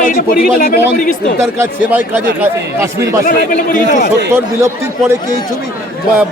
মানবতাবাদী প্রতিবাদী মন উদ্ধার কাজ সেবাই কাজে কাশ্মীরবাসী কিন্তু সত্তর বিলুপ্তির পরে কি এই ছবি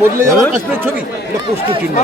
বদলে যাবে কাশ্মীর ছবি? এটা প্রশ্ন চিহ্ন।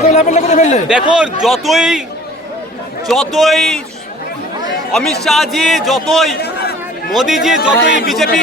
দেখো যতই যতই অমিত শাহজি যতই মোদিজি যতই বিজেপি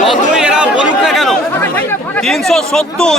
যতই এরা বলুক না কেন তিনশো সত্তর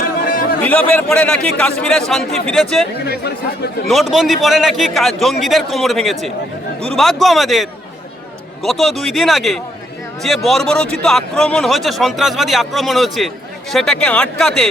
বিলোপের পরে নাকি কাশ্মীরে শান্তি ফিরেছে? নোটবন্দি পরে নাকি জঙ্গিদের কোমর ভেঙেছে? দুর্ভাগ্য আমাদের, গত দুই দিন আগে যে বর্বরচিত আক্রমণ হয়েছে, সন্ত্রাসবাদী আক্রমণ হয়েছে, সেটাকে আটকাতে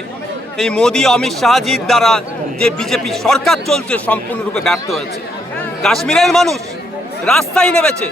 এই মোদি, অমিত শাহজির দ্বারা যে বিজেপি সরকার চলছে, সম্পূর্ণরূপে ব্যর্থ হয়েছে। কাশ্মীরের মানুষ রাস্তায় নেমেছে,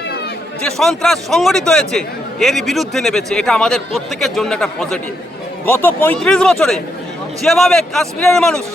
যে সন্ত্রাস সংগঠিত হয়েছে, এর বিরুদ্ধে নেমেছে, এটা আমাদের প্রত্যেকের জন্য একটা পজিটিভ গত পঁয়ত্রিশ বছরে যেভাবে কাশ্মীরের মানুষ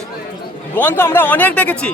বন্ধ আমরা অনেক দেখেছি,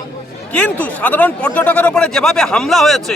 কিন্তু সাধারণ পর্যটকের উপরে যেভাবে হামলা হয়েছে,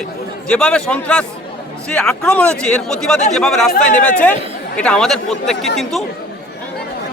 যেভাবে সন্ত্রাস সে আক্রমণ হয়েছে, এর প্রতিবাদে যেভাবে রাস্তায় নেমেছে, এটা আমাদের প্রত্যেককে কিন্তু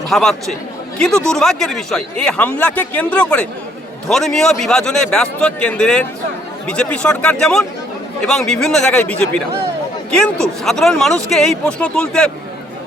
ভাবাচ্ছে। কিন্তু দুর্ভাগ্যের বিষয়, এই হামলাকে কেন্দ্র করে ধর্মীয় বিভাজনে ব্যস্ত কেন্দ্রের বিজেপি সরকার যেমন, এবং বিভিন্ন জায়গায় বিজেপিরা। কিন্তু সাধারণ মানুষকে এই প্রশ্ন তুলতে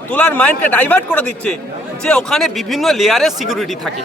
তোলার মাইন্ডকে ডাইভার্ট করে দিচ্ছে যে ওখানে বিভিন্ন লেয়ারের সিকিউরিটি থাকে।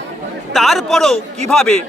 তারপরেও কীভাবে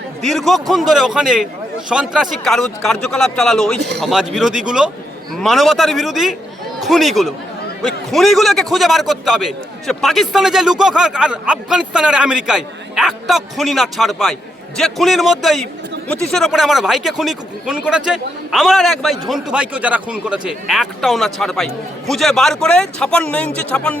দীর্ঘক্ষণ ধরে ওখানে সন্ত্রাসী কারো- কার্যকলাপ চালালো ওই সমাজ বিরোধীগুলো, মানবতার বিরোধী খুনিগুলো। ওই খুনিগুলোকে খুঁজে বার করতে হবে সে পাকিস্তানে যে লুকক আর আফগানিস্তান আর আমেরিকায় একটা খুনি না ছাড় পায়। যে খুনির মধ্যেই পঁচিশের ওপরে আমার ভাইকে খুনি খুন করেছে, আমার আর এক ভাই, ঝন্টু ভাইকেও যারা খুন করেছে, একটাও না ছাড় পাই। খুঁজে বার করে ছাপান্ন ইঞ্চি ছাপান্ন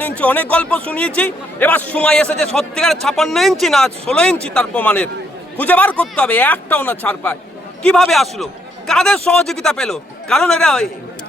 ইঞ্চি অনেক গল্প শুনিয়েছি, এবার সময় এসেছে সত্যিকার ছাপান্ন ইঞ্চি না, ষোলো ইঞ্চি তার প্রমাণের। খুঁজে বার করতে হবে, একটাও না ছাড় পায়। কীভাবে আসলো? কাদের সহযোগিতা পেল? কারণ এরা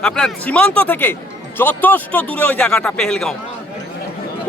আপনার সীমান্ত থেকে যথেষ্ট দূরে ওই জায়গাটা, পেহেলগাঁও।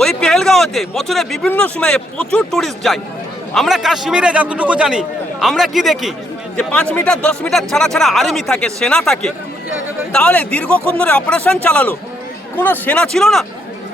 ওই পেহেলগাঁওতে বছরে বিভিন্ন সময়ে প্রচুর টুরিস্ট যায়। আমরা কাশ্মীরে যতটুকু জানি, আমরা কি দেখি? যে পাঁচ মিটার, দশ মিটার ছাড়া ছাড়া আর্মি থাকে, সেনা থাকে। তাহলে দীর্ঘক্ষণ ধরে অপারেশন চালালো। কোনো সেনা ছিল না।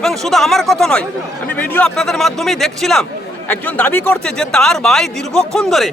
এবং শুধু আমার কথা নয়, আমি ভিডিও আপনাদের মাধ্যমেই দেখছিলাম। একজন দাবি করছে যে তার ভাই দীর্ঘক্ষণ ধরে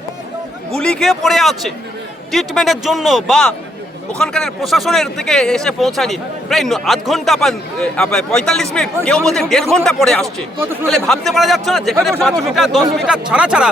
গুলি খেয়ে পড়ে আছে। ট্রিটমেন্টের জন্য বা ওখানকার প্রশাসনের থেকে এসে পৌঁছানি প্রায় আধ ঘণ্টা পঁয়তাল্লিশ মিনিট, কেউ বলতে দেড় ঘণ্টা পরে আসছে। তাহলে ভাবতে পারা যাচ্ছে না, যেখানে পাঁচ মিটার, দশ মিটার ছাড়া ছাড়া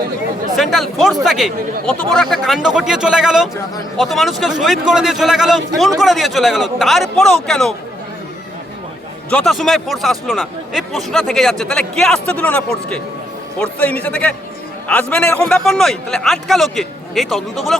সেন্ট্রাল ফোর্স থাকে, অত বড় একটা কাণ্ড ঘটিয়ে চলে গেল, অত মানুষকে শহীদ করে দিয়ে চলে গেল, খুন করে দিয়ে চলে গেল, তারপরেও কেন যথাসময়ে ফোর্স আসলো না? এই প্রশ্নটা থেকে যাচ্ছে। তাহলে কে আসতে দিল না ফোর্সকে ফোর্স তো এই নিচে থেকে আসবে না, এরকম ব্যাপার নয়। তাহলে আটকালো কে? এই তদন্তগুলো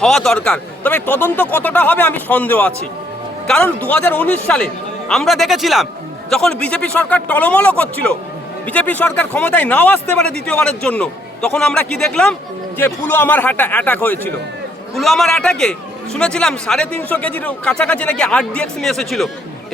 হওয়া দরকার। তবে তদন্ত কতটা হবে আমি সন্দেহ আছি। কারণ দু হাজার উনিশ সালে আমরা দেখেছিলাম, যখন বিজেপি সরকার টলমলো করছিল, বিজেপি সরকার ক্ষমতায় নাও আসতে পারে দ্বিতীয়বারের জন্য, তখন আমরা কি দেখলাম? যে পুলওয়ামার হাটা অ্যাটাক হয়েছিল। পুলওয়ামার অ্যাটাকে শুনেছিলাম সাড়ে তিনশো কেজির কাছাকাছি নাকি আরডিএক্স নিয়ে এসেছিল।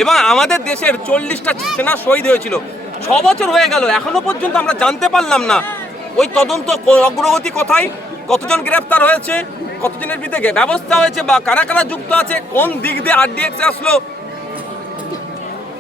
এবং আমাদের দেশের চল্লিশটা সেনা শহীদ হয়েছিল। ছ বছর হয়ে গেল, এখনও পর্যন্ত আমরা জানতে পারলাম না, ওই তদন্ত অগ্রগতি কোথায়, কতজন গ্রেপ্তার হয়েছে কতজনের বিরুদ্ধে ব্যবস্থা হয়েছে বা কারা কারা যুক্ত আছে? কোন দিক দিয়ে আরডিএক্স আসলো?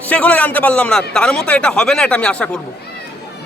সেগুলো জানতে পারলাম না। তার মতো এটা হবে না এটা আমি আশা করব।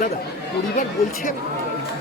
দাদা পরিবার বলছে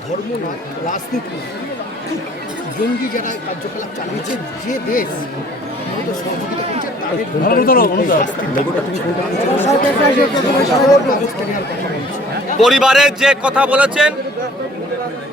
ধর্ম না রাজনীতি না। জঙ্গি যারা কার্যকলাপ চালিয়েছে যে দেশ সহযোগিতা করছে পরিবারের যে কথা বলেছেন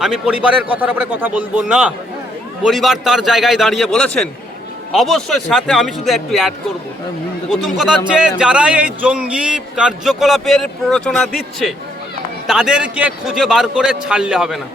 আমি পরিবারের কথার উপরে কথা বলব না। পরিবার তার জায়গায় দাঁড়িয়ে বলেছেন, অবশ্যই সাথে আমি শুধু একটু অ্যাড করব। প্রথম কথা হচ্ছে যারা এই জঙ্গি কার্যকলাপের প্ররোচনা দিচ্ছে, তাদেরকে খুঁজে বার করে ছাড়লে হবে না।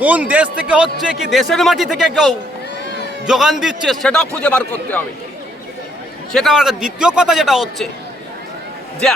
কোন দেশ থেকে হচ্ছে কি, দেশের মাটি থেকে কেউ যোগান দিচ্ছে, সেটাও খুঁজে বার করতে হবে। সেটা আমার দ্বিতীয় কথা যেটা হচ্ছে, যে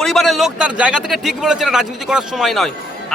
পরিবারের লোক তার জায়গা থেকে ঠিক বলেছে রাজনীতি করার সময় নয়।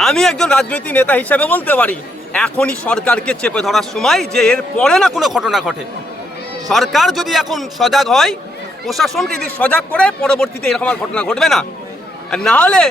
আমি একজন রাজনৈতিক নেতা হিসেবে বলতে পারি এখনই সরকারকে চেপে ধরার সময় যে এর পরে না কোনো ঘটনা ঘটে। সরকার যদি এখন সজাগ হয় প্রশাসনকে যদি সজাগ করে, পরবর্তীতে এরকম আর ঘটনা ঘটবে না। আর না হলে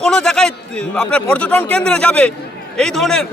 কোনো জায়গায় আপনার পর্যটন কেন্দ্রে যাবে, এই ধরনের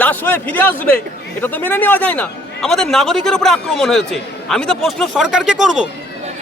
লাশ হয়ে ফিরে আসবে, এটা তো মেনে নেওয়া যায় না। আমাদের নাগরিকের উপরে আক্রমণ হয়েছে। আমি তো প্রশ্ন সরকারকে করব।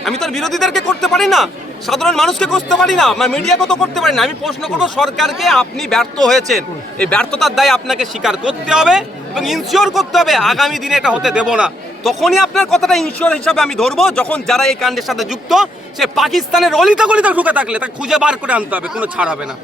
আমি তো বিরোধীদেরকে করতে পারি না। সাধারণ মানুষকে করতে পারি না মিডিয়াকে তো করতে পারি না। আমি প্রশ্ন করব সরকারকে আপনি ব্যর্থ হয়েছেন। এই ব্যর্থতার দায় আপনাকে স্বীকার করতে হবে এবং ইনশিওর করতে হবে। আগামী দিনে এটা হতে দেব না। তখনই আপনার কথাটা ইনশিওর হিসাবে আমি ধরবো যখন যারা এই কাণ্ডের সাথে যুক্ত সে পাকিস্তানের অলিতে গলিতে ঢুকে থাকলে তাকে খুঁজে বার করে আনতে হবে কোনো ছাড় হবে না।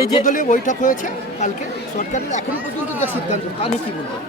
এই যে দলীয় বৈঠক হয়েছে কালকে সরকারের এখন পর্যন্ত যা সিদ্ধান্ত তা কি বলবেন?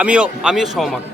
আমিও আমিও সহমত।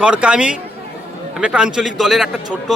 সরকার আমি আমি একটা আঞ্চলিক দলের একটা ছোট্ট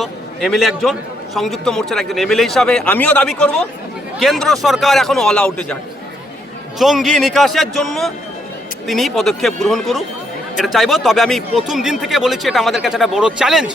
এমএলএ একজন। সংযুক্ত মোর্চার একজন এমএলএ হিসাবে আমিও দাবি করব, কেন্দ্র সরকার এখন অল আউটে যাক। জঙ্গি নিকাশের জন্য তিনি পদক্ষেপ গ্রহণ করুক, এটা চাইব। তবে আমি প্রথম দিন থেকে বলেছি, এটা আমাদের কাছে একটা বড় চ্যালেঞ্জ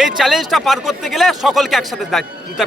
এই চ্যালেঞ্জটা পার করতে গেলে সকলকে একসাথে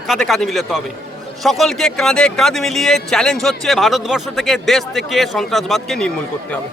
কাঁধে কাঁধে মিলাতে হবে। সকলকে কাঁধে কাঁধ মিলিয়ে চ্যালেঞ্জ হচ্ছে, ভারতবর্ষ থেকে দেশ থেকে সন্ত্রাসবাদকে নির্মূল করতে হবে।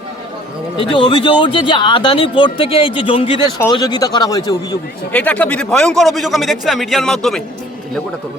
এই যে অভিযোগ উঠছে যে আদানি পোর্ট থেকে এই যে জঙ্গিদের সহযোগিতা করা হয়েছে অভিযোগ উঠছে। এটা একটা ভয়ঙ্কর অভিযোগ আমি দেখছিলাম মিডিয়ার মাধ্যমে।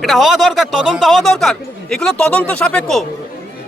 এটা হওয়া দরকার তদন্ত হওয়া দরকার। এগুলো তদন্ত সাপেক্ষ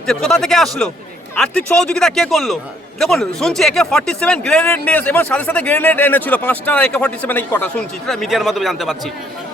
যে কোথা থেকে আসলো আর্থিক সহযোগিতা কে করল। দেখুন শুনছি একে ফর্টি সেভেন গ্রেনেড নিয়ে এবং সাথে সাথে গ্রেনেড এনেছিল পাঁচটা একে ফর্টি সেভেন এই কটা শুনছি এটা মিডিয়ার মাধ্যমে জানতে পারছি।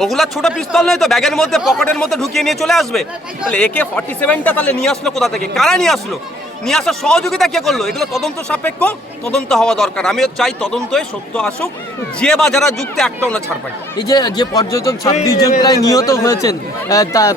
ওগুলা ছোট পিস্তল নয় তো ব্যাগের মধ্যে পকেটের মধ্যে ঢুকিয়ে নিয়ে চলে আসবে। তাহলে একে ফর্টি সেভেনটা তাহলে নিয়ে আসলো কোথা থেকে? কারা নিয়ে আসলো? নিয়ে আসার সহযোগিতা কে করল? এগুলো তদন্ত সাপেক্ষ তদন্ত হওয়া দরকার। আমিও চাই তদন্ত সত্য আসুক যে বা যারা যুক্ত একটাও না ছাড় পায় এই যে যে পর্যটক ছাব্বিশ জন প্রায় নিহত হয়েছেন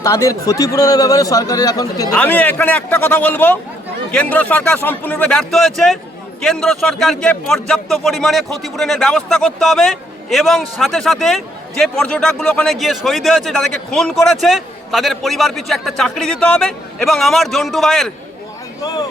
তাদের ক্ষতিপূরণের ব্যাপারে সরকারের এখন আমি এখানে একটা কথা বলব। কেন্দ্র সরকার সম্পূর্ণরূপে ব্যর্থ হয়েছে। কেন্দ্র সরকারকে পর্যাপ্ত পরিমাণে ক্ষতিপূরণের ব্যবস্থা করতে হবে এবং সাথে সাথে যে পর্যটকগুলো ওখানে গিয়ে শহীদ হয়েছে যাদেরকে খুন করেছে তাদের পরিবার পিছু একটা চাকরি দিতে হবে এবং আমার জন্টু ভাইয়ের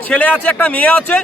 ছেলে আছে, একটা মেয়ে আছে।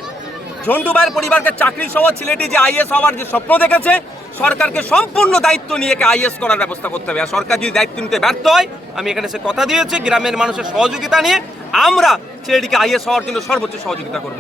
ঝন্টু ভাইয়ের পরিবারকে চাকরি সহ ছেলেটি যে আইএস হওয়ার যে স্বপ্ন দেখেছে, সরকারকে সম্পূর্ণ দায়িত্ব নিয়ে একে আইএস করার ব্যবস্থা করতে হবে। আর সরকার যদি দায়িত্ব নিতে ব্যর্থ হয়, আমি এখানে সে কথা দিয়েছি, গ্রামের মানুষের সহযোগিতা নিয়ে আমরা ছেলেটিকে আইএস হওয়ার জন্য সর্বোচ্চ সহযোগিতা করব।